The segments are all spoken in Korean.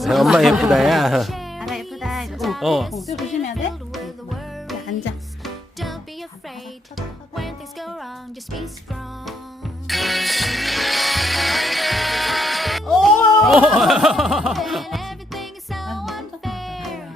네, 엄마 예쁘다야. 아가 예쁘다. 이러자. 어. 어, 좀 조심해야 돼. 자, 앉아. Don't be afraid when things go wrong. Just be strong. When everything is so unfair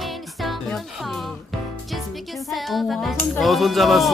and you stumble and fall, just pick yourself up and 손 어, 손 잡았어.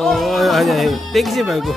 어, 아니, 아니, 땡기지 말고.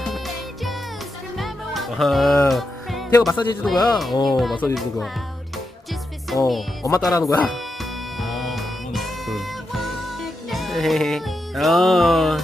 just remember one 아 하. 태호 마사지 해주는 거야? 어, 마사지 해주는 거야. 어, music. 엄마 따라하는 거야? 어, 그러네. 헤헤헤. 어.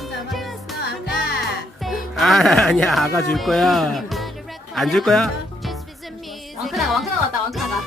아, 아니야, 아가 줄 거야. 안 줄 거야? 왕크나가, 왕크나 왔다, 왕크나 가.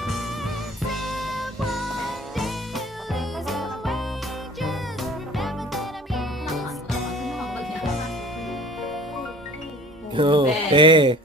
어, 네. 네.